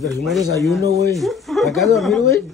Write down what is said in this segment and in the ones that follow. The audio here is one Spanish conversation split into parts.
Trajimos desayuno, güey. ¿Acá a dormir, güey?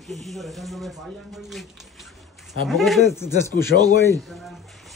Tampoco te, te escuchó, güey.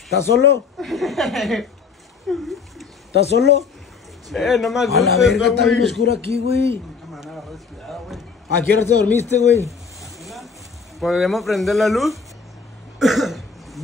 ¿Estás solo? ¿Estás solo? Eh, no más. A la verga, está bien oscuro aquí, güey. ¿A qué hora te dormiste, güey? ¿Podemos prender la luz?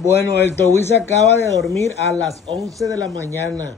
Bueno, el Tobui se acaba de dormir a las 11 de la mañana.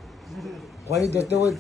Juanito, este güey,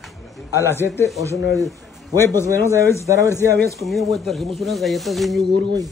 a las 7, 8, 9, 10. Güey, pues venimos a visitar a ver si habías comido, güey. Trajimos unas galletas y un yogur, güey.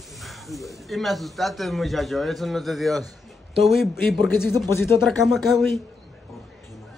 Y me asustaste, muchacho. Eso no es de Dios. Tobui, ¿y por qué hiciste, pusiste otra cama acá, güey?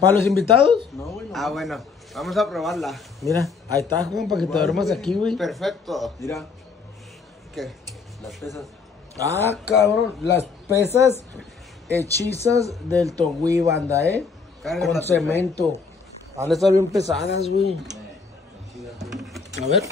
¿Para los invitados? Ah, bueno. Vamos a probarla. Mira, ahí está, Juan, para que te duermas aquí, güey. Perfecto. Mira, ¿Qué? las pesas. Ah, cabrón, las pesas hechizas del Togui, banda, ¿eh? Carga Con cemento. Han de estar bien pesadas, güey. A ver.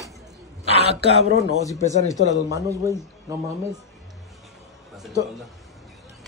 Ah, cabrón, no, si pesan esto las dos manos, güey. No mames.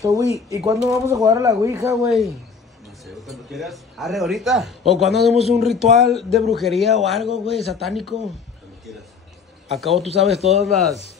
Togui, ¿y cuándo vamos a jugar a la Ouija, güey? No sé, cuando quieras. Arre, ahorita. ¿O cuándo hacemos un ritual de brujería o algo, güey, satánico? Cuando quieras. Acabo tú sabes todas las...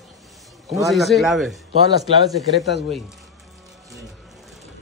¿Cómo Todas se las dice? claves. Todas las claves secretas, güey.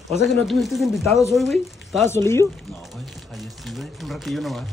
O sea que no tuviste invitados hoy, güey. ¿Estabas solillo? No, güey. Ahí estuve. Un ratillo nomás.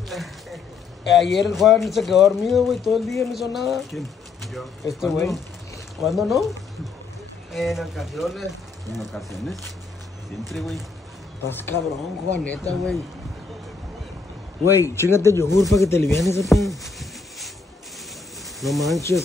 Eh, Ayer el Juan se quedó dormido, güey, todo el día, no hizo nada. ¿Quién? Yo. Este güey. ¿Cuándo no? En ocasiones. En ocasiones. Siempre, güey. Estás cabrón, Juaneta, güey. Güey, chingate yogur para que te alivianes, apa. No manches.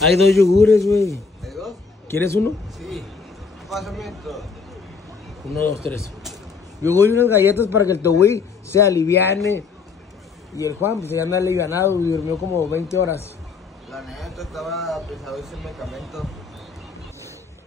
Hay dos yogures, güey. ¿Hay dos? ¿Quieres uno? Sí. Pasamiento. Uno, dos, tres. Yogur y unas galletas para que el Togui se aliviane. Y el Juan, pues ya anda alivianado y durmió como 20 horas. La neta estaba pesado ese medicamento.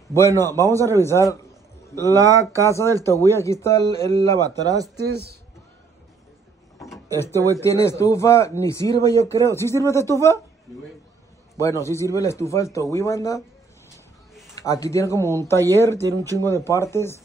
Bueno, vamos a revisar la casa del Togui. Aquí está el, el lavatrastes. Este güey tiene estufa. Ni sirve, yo creo. ¿Sí sirve esta estufa? Bueno, sí sirve la estufa del Togui, banda. Aquí tiene como un taller, tiene un chingo de partes.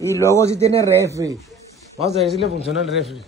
Y luego sí tiene refri. Vamos a ver si le funciona el refri.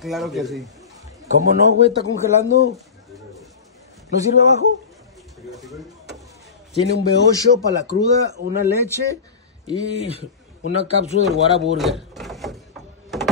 Claro que sí. ¿Cómo no, güey? Está congelando. ¿No sirve abajo? Tiene un B8 para la cruda, una leche y una cápsula del Whataburger.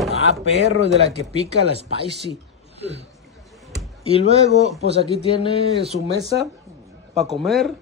Ah, perro, de la que pica la spicy. Y luego, pues aquí tiene su mesa para comer.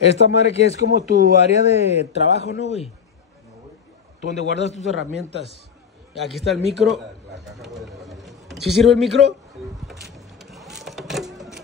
Esta madre que es como tu área de trabajo, ¿no, güey? Donde guardas tus herramientas. Aquí está el micro. ¿Sí sirve el micro?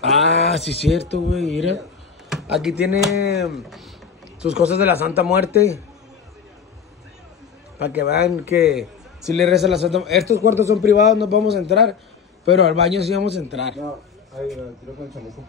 Ah, sí, cierto, güey. Mira. Aquí tiene sus cosas de la Santa Muerte. Para que vean que si le reza la Santa Muerte. Estos cuartos son privados, no a entrar. Pero al baño sí vamos a entrar. No, ahí, tiro con el chamuco.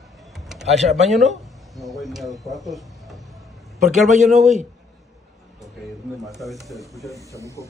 ¿Al baño no? No, güey, ni a los cuartos. ¿Por qué al baño no, güey? Porque es donde más a veces se escucha el chamuco.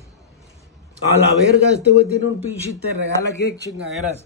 A la verga, este güey tiene un pinche y te regala qué chingaderas.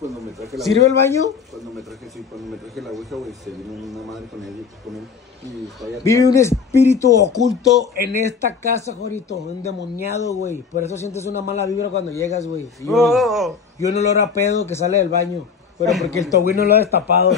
Cuando me traje la ¿Sirve el baño? Cuando me traje, sí, cuando me traje la ouija, güey, se vino una madre con él, con él. Y Vive un espíritu oculto en esta casa, Jorito. Un demoniado, güey. Por eso sientes una mala vibra cuando llegas, güey. Y un, Oh, y un olor a pedo que sale del baño. Pero porque el Togui no lo ha destapado.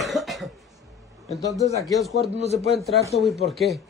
Entonces, aquí a los cuartos no se puede entrar. ¿Por qué?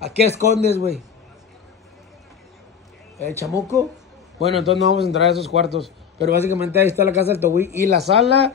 ¿A qué escondes, güey? ¿El chamuco? Bueno, entonces no vamos a entrar a esos cuartos. Pero básicamente ahí está la casa del Togui. Y la sala...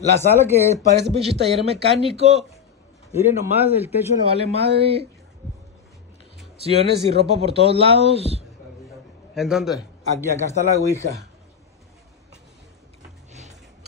La sala que parece pinche taller mecánico. Miren nomás, el techo le vale madre. Sillones y ropa por todos lados. ¿En dónde? Aquí, acá está la ouija.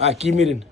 Aquí, miren.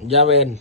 Ya ven.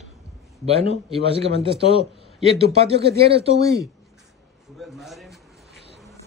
Bueno, y básicamente es todo. ¿Y en tu patio qué tienes tú, güey?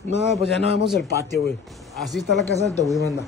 No, pues ya no vemos el patio, güey. Así está la casa del Togui, banda.